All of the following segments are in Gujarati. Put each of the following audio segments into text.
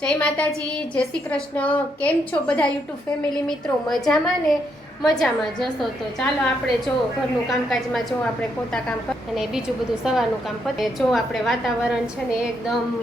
જય માતાજી, જય શ્રી કૃષ્ણ. કેમ છો બધા યુટ્યુબ ફેમિલી મિત્રો? મજામાં ને? મજામાં જશો તો ચાલો આપણે જો ઘરનું કામકાજમાં જો આપણે પોતા કામ અને બીજું બધું સવારનું કામ પતે જો આપણે વાતાવરણ છે ને એકદમ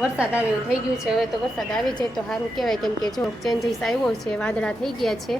વરસાદ આવે એવું થઈ ગયું છે. હવે તો વરસાદ આવી જાય તો સારું કહેવાય. કેમ કે જો ચેન્જીસ આવ્યો છે, વાદળા થઈ ગયા છે.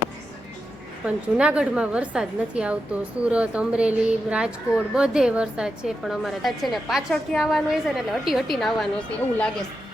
પણ જુનાગઢમાં વરસાદ નથી આવતો. સુરત, અમરેલી, રાજકોટ બધે વરસાદ છે. પણ અમારે છે ને પાછળથી આવવાનો હશે ને એટલે હટી હટીને આવવાનો છે એવું લાગે છે.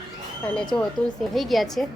અને જો તુલસી થઈ ગયા છે.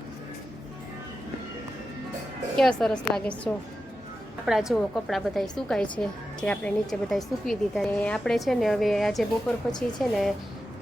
કેવા સરસ લાગે છે જો. આપણા જો કપડાં બધાય સુકાય છે. જે આપણે નીચે બધાય સૂકવી દીધા અને આપણે છે ને હવે આજે બપોર પછી છે ને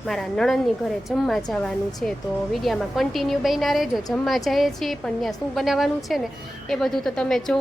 મારા નણંદની ઘરે જમવા જવાનું છે. તો વિડીયામાં કન્ટિન્યુ બન્યા રહેજો. જમવા જઈએ છીએ, પણ ત્યાં શું બનાવવાનું છે ને એ બધું તો તમે જો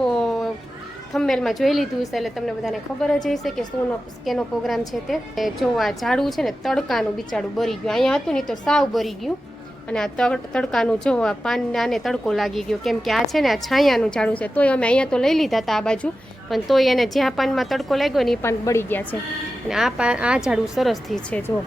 થંબેલમાં જોઈ લીધું હશે એટલે તમને બધાને ખબર જ હશે કે શું કેનો પ્રોગ્રામ છે તે. જો આ ઝાડું છે ને તડકાનું બિચારું બરી ગયું. અહીંયા હતું ને તો સાવ બરી ગયું. અને આ તડ, તડકાનું જો આ પાનને તડકો લાગી ગયો. કેમ કે આ છે ને આ છાયાનું ઝાડું છે. તોય અમે અહીંયા તો લઈ લીધા હતા આ બાજુ, પણ તોય એને જ્યાં પાનમાં તડકો લાગ્યો ને એ પાન બળી ગયા છે. અને આ પાન આ ઝાડું સરસથી છે, જો.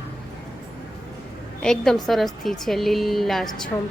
એકદમ સરસથી છે, લીલાછમ.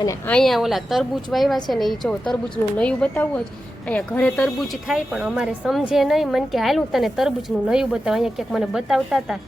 અને અહીંયા ઓલા તરબૂચ વાવ્યા છે ને એ જો તરબૂચનું નયું બતાવવું હોય. અહીંયા ઘરે તરબૂચ થાય, પણ અમારે સમજે નહીં. મને કે હાલું તને તરબૂચનું નયું બતાવ. અહીંયા ક્યાંક મને બતાવતા હતા.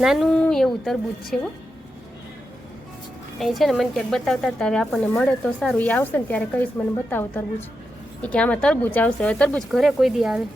નાનું એવું તરબૂચ છે, હો. એ છે ને મને ક્યાંક બતાવતા હવે આપણને મળે તો સારું એ આવશે ને ત્યારે કહીશ, મને બતાવો તરબૂચ. એ કે, આમાં તરબૂચ આવશે, હવે તરબૂચ ઘરે કોઈ દી આવે.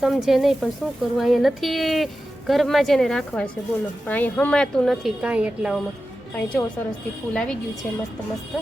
સમજે નહીં, પણ શું કરવું અહીંયા નથી, ઘરમાં જેને રાખવા છે, બોલો. અહીંયા હમાતું નથી કાંઈ એટલાઓમાં. અહીં જો સરસથી ફૂલ આવી ગયું છે, મસ્ત મસ્ત.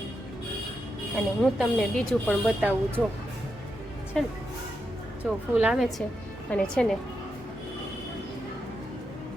અને હું તમને બીજું પણ બતાવું, જો. છે ને? જો ફૂલ આવે છે. અને છે ને,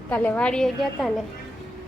કાલે વાડીએ ગયા હતા ને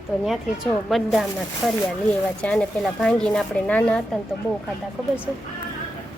તો ત્યાંથી જો બધામાં ઠરિયા આવ્યા છે. આને પેલા ભાંગીને આપણે નાના હતા ને તો બહુ ખાતા ખબર છે?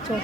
જો,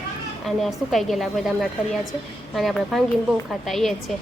આને આ સુકાઈ ગયેલા બદામના ઠરિયા છે. અને આપણે ભાંગીને બહુ ખાતા, એ છે.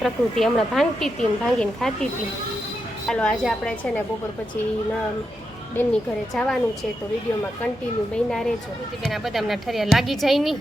પ્રકૃતિ હમણાં ભાંગતી હતી ને ભાંગીને ખાતી હતી. ચાલો આજે આપણે છે ને બપોર પછી બેનની ઘરે જવાનું છે તો વિડીયોમાં કન્ટિન્યુ બન્યા રહેજો. બેન આ બદામના ઠરિયા લાગી જાય નહીં.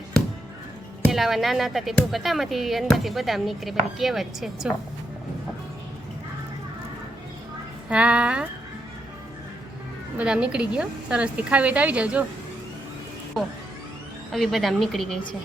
પેલા નાના હતા તે બહુ બધામાંથી અંદરથી બદામ નીકળે બધી કહેવત છે. જો. હા. બદામ નીકળી ગયો. સરસથી ખાવી આવી જાવ, જો. હવે બદામ નીકળી ગઈ છે.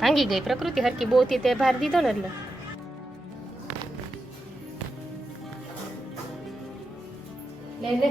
ભાંગી ગઈ. પ્રકૃતિ હરકી બહુ તે ભાર દીધો ને એટલે. લે લે.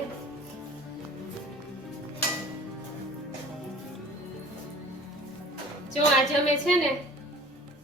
જો આજે અમે છે ને,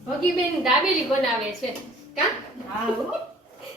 ભગીબેન દાબેલી બનાવે છે. કા?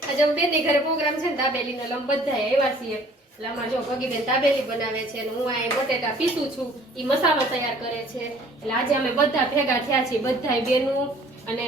આજે અમે બેનની ઘરે પ્રોગ્રામ છે ને તાબેલી એટલે અમે બધા આવ્યા છીએ. એટલે આમાં જો ભગીબેન તાબેલી બનાવે છે અને હું આ બટેટા પીસું છું. એ મસાલો તૈયાર કરે છે. એટલે આજે અમે બધા ભેગા થયા છીએ બધા બેનું અને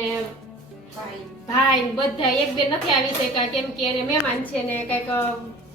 ભાઈ. બધા એક બે નથી આવી શક્યા કેમ કે એને મહેમાન છે ને કંઈક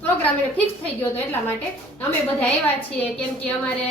પ્રોગ્રામ એને ફિક્સ થઈ ગયો હતો એટલા માટે અમે બધા આવ્યા છીએ. કેમ કે અમારે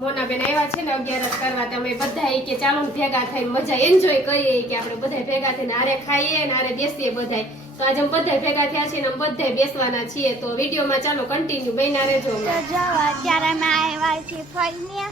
મોનાબેન આવ્યા છે ને અગિયારસ કરવા અમે બધા કે ચાલો ભેગા થઈ મજા એન્જોય કરીએ કે આપણે બધા ભેગા થઈને આરે ખાઈએ ને આરે બેસીએ બધા તો આજે અમે બધા ભેગા થયા છીએ ને અમે બધા બેસવાના છીએ. તો વિડીયોમાં ચાલો કન્ટિન્યુ બન્યા રહેજો તો જો અત્યારે અમે આવ્યા છીએ ફઈને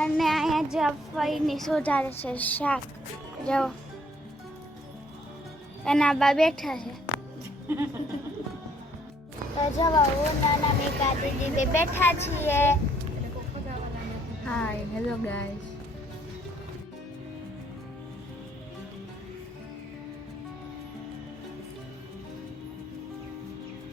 અને અહીંયા જો ફળની સુધારે છે શાક. જો. એના બા બેઠા છે. તો જો હું નાના મેકા દીદી બેઠા છીએ. હાય હેલો ગાઈસ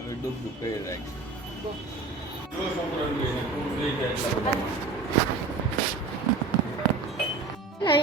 હવે ડૂબ ડૂબ કરી રાખી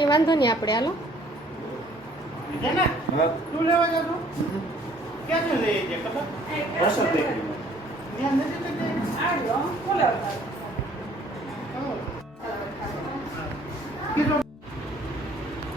વાંધો નહીં આપણે હાલો. તું લેવા જતો લઈ જાય ખબર.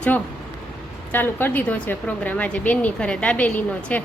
જો ચાલુ કરી દીધો છે પ્રોગ્રામ આજે બેનની ઘરે દાબેલીનો છે.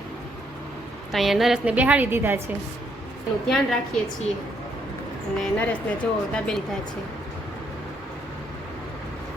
તો અહીંયા નરેશને બેહાડી દીધા છે. એનું ધ્યાન રાખીએ છીએ. અને નરેશને જો દાબેલી થાય છે.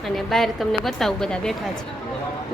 અને બહાર તમને બતાવું, બધા બેઠા છે.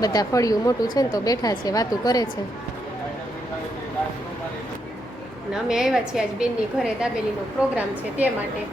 બધા ફળિયું મોટું છે ને તો બેઠા છે, વાતું કરે છે. અને અમે આવ્યા છીએ આજ બેનની ઘરે, દાબેલીનો પ્રોગ્રામ છે તે માટે.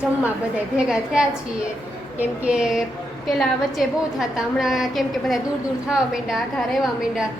જમવા બધા ભેગા થયા છીએ. કેમ કે પેલા વચ્ચે બહુ થતા, હમણાં કેમ કે બધા દૂર દૂર થવા માંડ્યા, આઘા રહેવા માંડ્યા.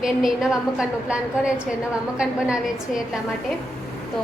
બેનની નવા મકાનનો પ્લાન કરે છે, નવા મકાન બનાવે છે એટલા માટે. તો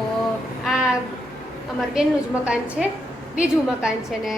આ અમારા બેનનું જ મકાન છે, બીજું મકાન છે ને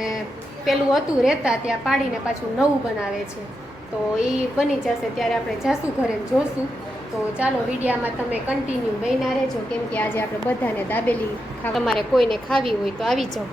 પેલું હતું રહેતા ત્યાં પાડીને પાછું નવું બનાવે છે. તો એ બની જશે ત્યારે આપણે જાશું ઘરે જોશું. તો ચાલો વિડીયામાં તમે કન્ટિન્યુ બન્યા રહેજો, કેમ કે આજે આપણે બધાને દાબેલી તમારે કોઈને ખાવી હોય તો આવી જાઓ.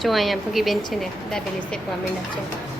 જો અહીંયા ભગીબેન છે ને દાબેલી શેકવા માંડ્યા છે.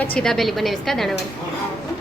પછી દાબેલી બનાવીશ કા દાણાવાળી?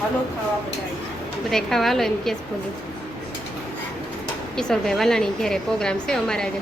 બધા બધા ખાવા હાલો એમ કેસ બોલું કિશોરભાઈ વાલાણી ઘેરે પ્રોગ્રામ છે અમારા આજે